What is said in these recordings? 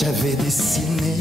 J'avais dessiné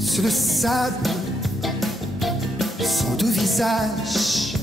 sur le sable son doux visage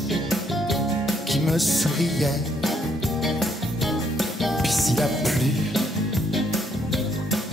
qui me souriait. Puis s'il a plu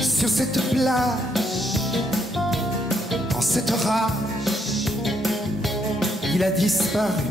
sur cette plage, en cette orage, il a disparu,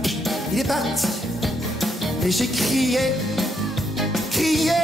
il est parti. Et j'ai crié, crié,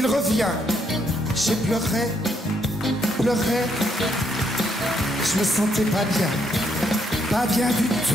pour qu'il revienne. J'ai pleuré, pleuré. Je me sentais pas bien, pas bien du tout.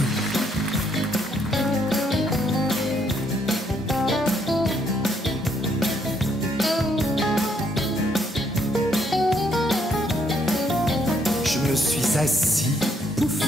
Je me suis assis, pouf,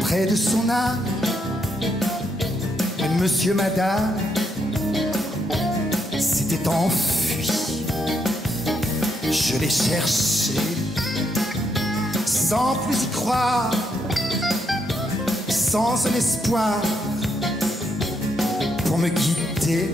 près de son âme. Monsieur, madame, s'était enfui. Je l'ai cherché, sans plus y croire, sans un espoir pour me guider.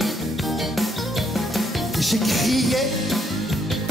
Et J'ai crié,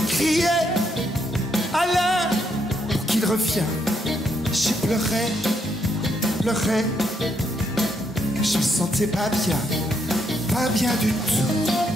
crié, Alain, pour qu'il revienne. J'ai pleuré, pleuré. Je me sentais pas bien, pas bien du tout.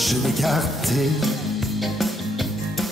Je l'ai gardé,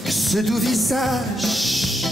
ce doux visage,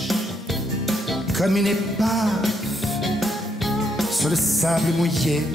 comme une épave sur le sable mouillé.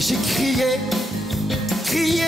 J'ai crié, crié,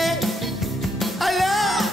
Alain,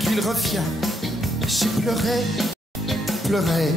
qu'il revient. J'ai pleuré, pleuré,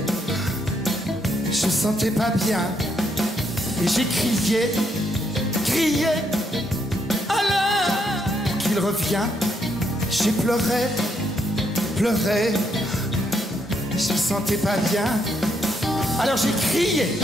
je sentais pas bien. Et j'ai crié, crié, Qu'il revient. J'ai pleuré, pleuré, je me sentais pas bien. Alors j'ai crié.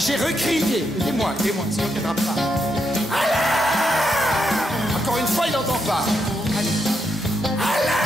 J'ai recrié. Aidez-moi, aidez-moi, sinon il viendra pas. Alain Encore une fois, il n'entend pas. Alain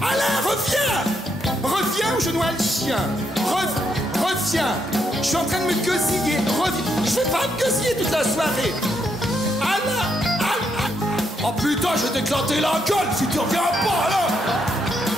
Alain, reviens Reviens ou je noie le chien. Rev- reviens Je suis en train de me gosiller. Reviens Je vais pas me gosiller toute la soirée. Alain Alain Oh putain, je vais t'éclater la gueule si tu reviens pas là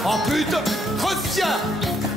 Oh putain Reviens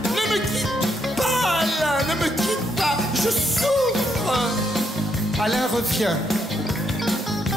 Ne me quitte pas, Alain Ne me quitte pas Je souffre Alain, reviens.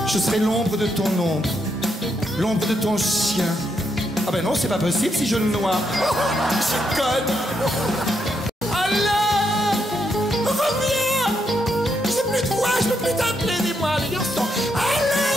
Je serai l'ombre de ton ombre. L'ombre de ton chien. Ah ben non, c'est pas possible si je le noie. je conne. Quoi, je peux plus t'appeler, dis-moi, les garçons. Alain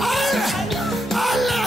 Alain Alain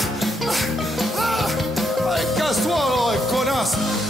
ah, ah, Casse-toi alors, connasse Ouais,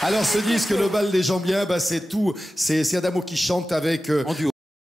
Alors ce disque, le bal des gens bien, bah, c'est tout. C'est Adamo qui chante avec euh.